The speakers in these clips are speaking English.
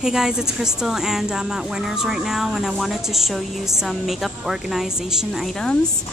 Hey guys, it's Krystle and I'm at Winners right now and I wanted to show you some makeup organization items.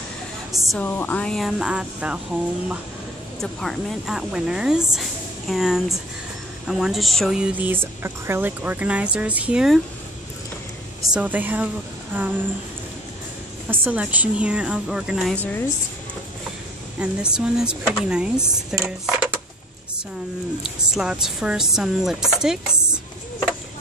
So I am at the home department at Winners and I wanted to show you these acrylic organizers here. So they have um, a selection here of organizers and this one is pretty nice. There's some slots for some lipsticks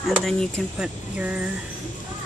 and then you can put your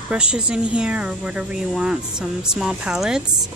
brushes in here or whatever you want some small palettes.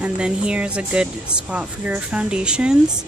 And then here's a good spot for your foundations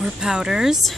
or powders.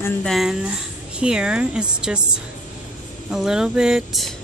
And then here is just a little bit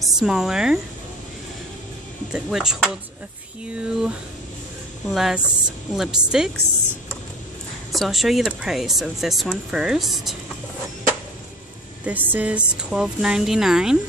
smaller that which holds a few less lipsticks. So I'll show you the price of this one first this is $12.99.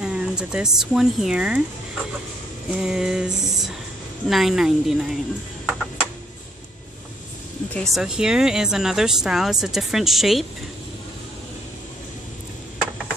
And this one here is $9.99. Okay, so here is another style. It's a different shape.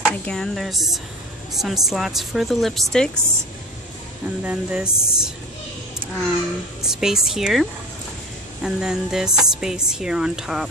Again, there's some slots for the lipsticks. And then this um, space here. And then this space here on top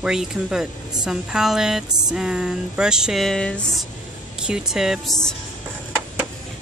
where you can put some palettes and brushes, q-tips.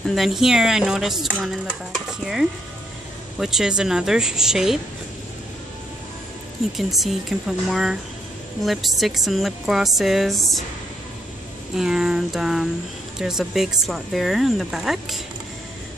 And then here I noticed one in the back here, which is another shape. You can see you can put more lipsticks and lip glosses. And um, there's a big slot there in the back.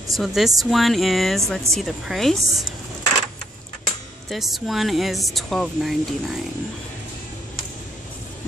So this one is, let's see the price. This one is $12.99.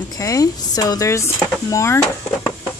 Okay, so there's more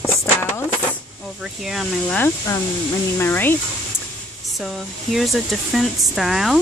styles over here on my left, um, I mean my right. So here's a different style.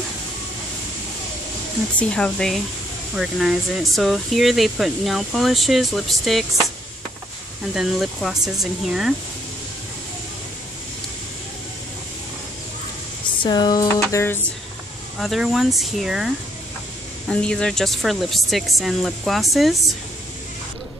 Let's see how they organize it. So here they put nail polishes, lipsticks, and then lip glosses in here. So there's other ones here. And these are just for lipsticks and lip glosses.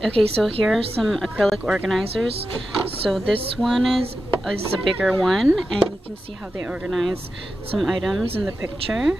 Okay, so here are some acrylic organizers. So this one is is a bigger one, and you can see how they organize some items in the picture.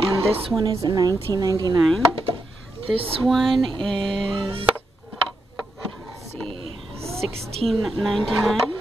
And this one is $19.99. This one is let's see, $16.99.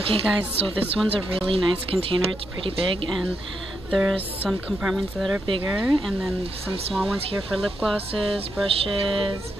Okay, guys, so this one's a really nice container. It's pretty big, and there's some compartments that are bigger, and then some small ones here for lip glosses, brushes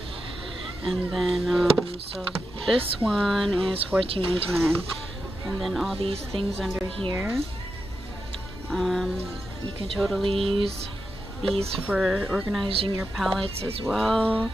and then um, so this one is $14.99 and then all these things under here um, you can totally use these for organizing your palettes as well.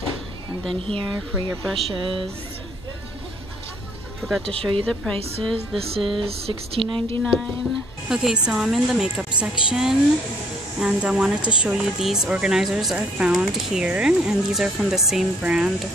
And then here for your brushes. Forgot to show you the prices. This is $16.99 okay so I'm in the makeup section and I wanted to show you these organizers I found here and these are from the same brand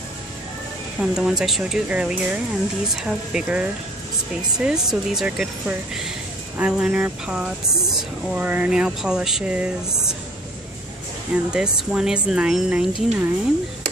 from the ones I showed you earlier and these have bigger spaces. So these are good for eyeliner pots or nail polishes. And this one is $9.99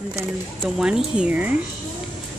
and then the one here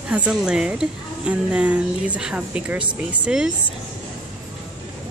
has a lid and then these have bigger spaces.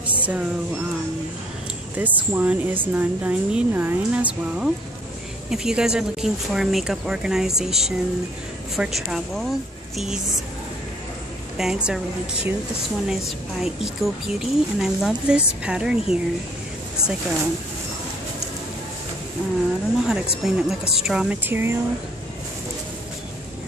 So um, this one is $9.99 as well. If you guys are looking for a makeup organization for travel, these bags are really cute. This one is by Eco Beauty, and I love this pattern here. It's like a, uh, I don't know how to explain it, like a straw material.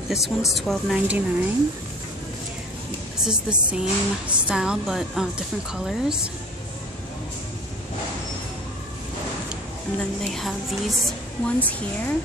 This one's $12.99. This is the same style, but uh, different colors. And then they have these ones here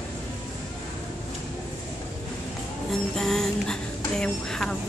and then they have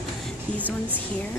these ones here.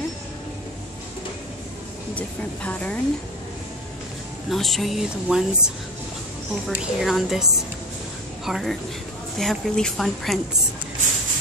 Different pattern. And I'll show you the ones over here on this part they have really fun prints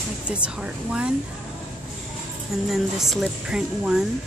like this heart one and then this lip print one.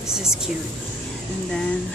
This is cute. And then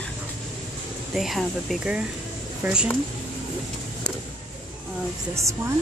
they have a bigger version of of this one.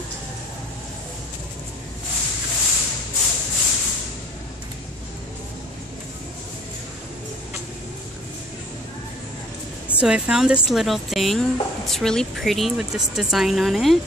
So I found this little thing. It's really pretty with this design on it.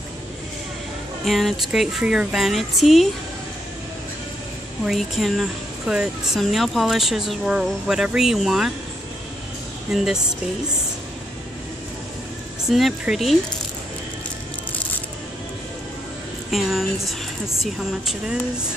And it's great for your vanity where you can put some nail polishes or whatever you want in this space. Isn't it pretty? And let's see how much it is.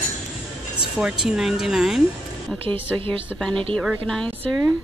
It's $14.99. Okay, so here's the vanity organizer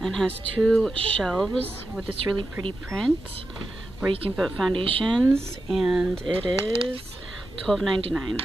and has two shelves with this really pretty print where you can put foundations and it is $12.99.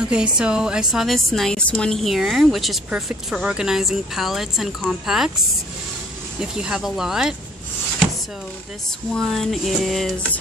Okay, so I saw this nice one here, which is perfect for organizing palettes and compacts if you have a lot. So this one is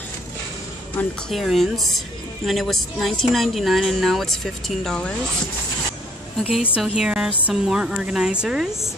on clearance and it was $19.99 and now it's $15. Okay, so here are some more organizers.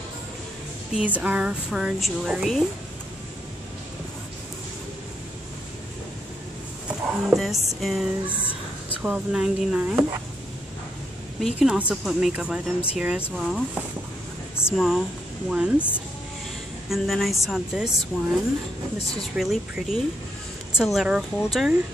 These are for jewelry. And this is $12.99. But you can also put makeup items here as well. Small ones. And then I saw this one. This is really pretty. It's a letter holder.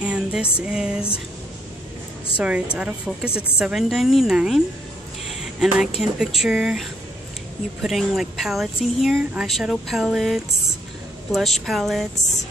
And this is, sorry, it's out of focus. It's $7.99. And I can picture you putting like palettes in here. Eyeshadow palettes, blush palettes.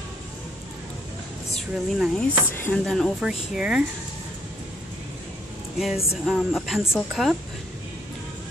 It's really nice. And then over here is um, a pencil cup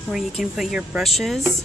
where you can put your brushes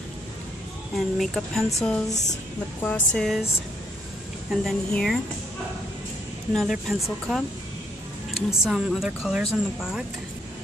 and makeup pencils, lip glosses, and then here another pencil cup and some other colors on the back.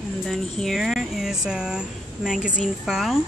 And then here is a magazine file.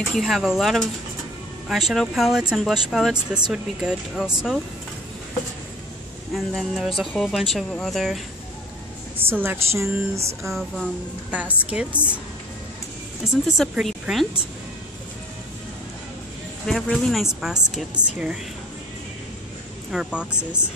If you have a lot of eyeshadow palettes and blush palettes, this would be good also. And then there's a whole bunch of other selections of um, baskets. Isn't this a pretty print? They have really nice baskets here. Or boxes.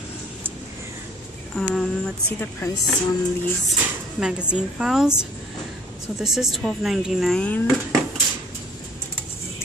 Um, let's see the price on these magazine files. So this is $12.99.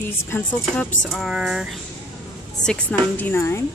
These pencil cups are $6.99.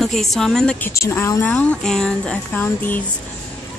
Okay, so I'm in the kitchen aisle now and I found these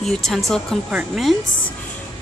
utensil compartments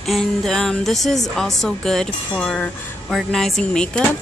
and um, this is also good for organizing makeup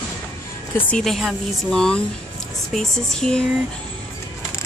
because see they have these long spaces here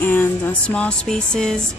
and uh, small spaces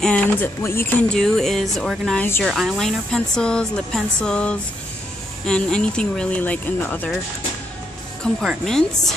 and what you can do is organize your eyeliner pencils, lip pencils and anything really like in the other compartments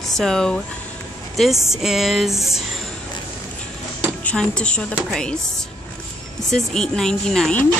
so this is trying to show the price this is $8.99.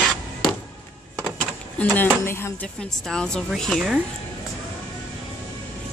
And then they have different styles over here.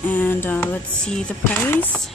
And uh, let's see the price.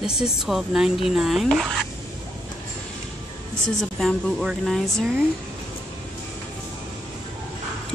This is $12.99. This is a bamboo organizer.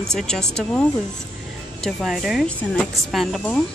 It's adjustable with dividers and expandable.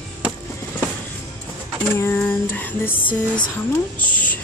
And this is how much?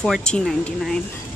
$14.99.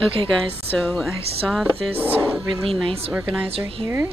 Okay guys, so I saw this really nice organizer here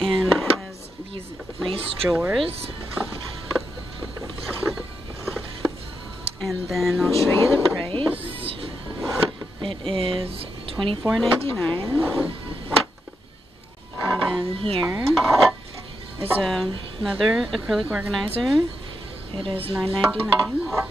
and it has these nice drawers. And then I'll show you the price. It is $24.99. And then here is a, another acrylic organizer it is $9.99.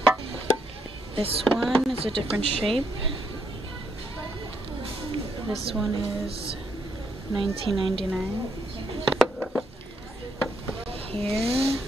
This one is a different shape. This one is $19.99. Here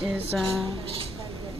is uh,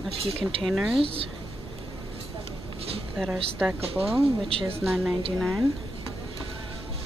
a few containers that are stackable, which is $9.99.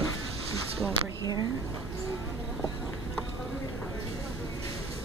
Let's go over here.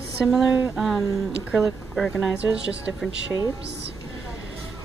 similar um, acrylic organizers, just different shapes.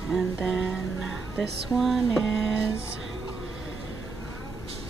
And then this one is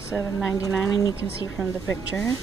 $7.99 and you can see from the picture.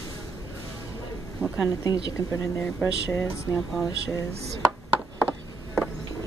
what kind of things you can put in there. Brushes, nail polishes.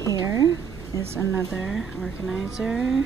Here is another organizer.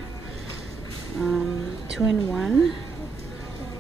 Um, two in one.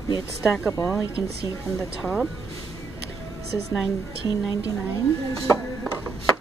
It's stackable, you can see from the top. This is $19.99.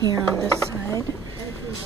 Here on this side,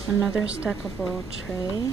another stackable tray.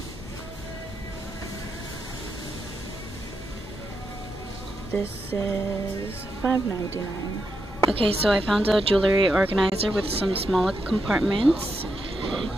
This is $5.99. Okay, so I found a jewelry organizer with some smaller compartments.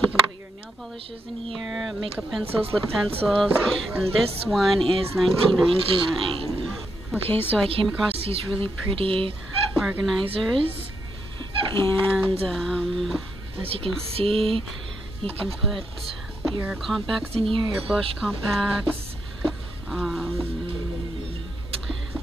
You can put your nail polishes in here, makeup pencils, lip pencils, and this one is $19.99. Okay, so I came across these really pretty organizers, and um, as you can see, you can put your compacts in here, your blush compacts, um,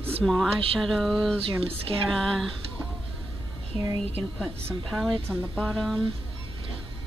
small eyeshadows, your mascara. Here you can put some palettes on the bottom,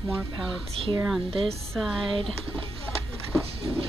more palettes here on this side,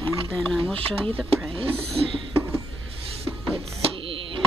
and then I will show you the price. Let's see.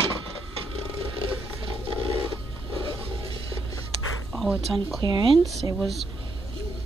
Oh, it's on clearance. It was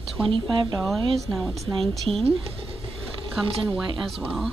$25, now it's 19 Comes in white as well.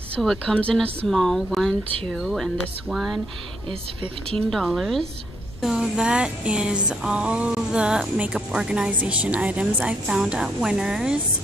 So it comes in a small one too, and this one is $15. So that is all the makeup organization items I found at Winners.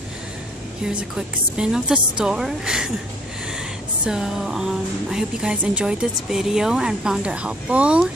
Here's a quick spin of the store. so um, I hope you guys enjoyed this video and found it helpful.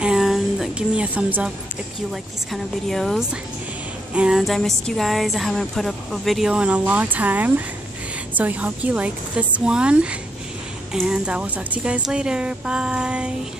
And give me a thumbs up if you like these kind of videos. And I missed you guys. I haven't put up a video in a long time. So I hope you liked this one. And I will talk to you guys later. Bye.